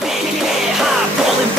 High, rolling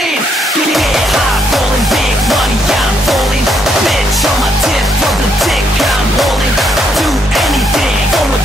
high, big money, I'm Bitch on my tip, the dick I'm Do anything for a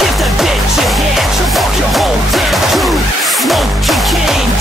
Give that bitch a fuck your whole damn crew. Smoking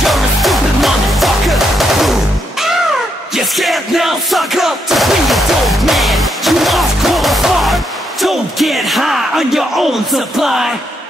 you're a stupid motherfucker. Ooh. You're scared now, suck up to be a dope man, you must qualify Don't get high on your own supply.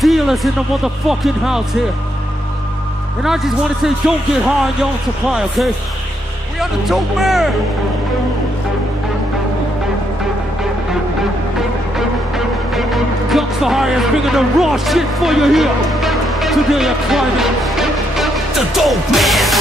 Dealers in the motherfucking house here. And I just want to say, don't get high on your own supply, okay? We on the top, man! Gunz 4 Hire is bringing the raw shit for you here. Today at Qlimax. The dope man.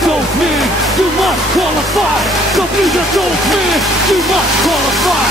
Be a dope man, you must qualify. To be a dope man, you must qualify.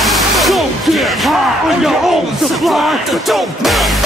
Don't get high on your own supply. The dope man.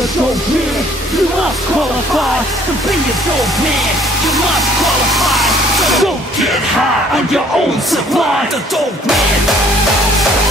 A dope man, you must qualify. To be a dope man, you must qualify. So don't get high on your own supply. The dope man.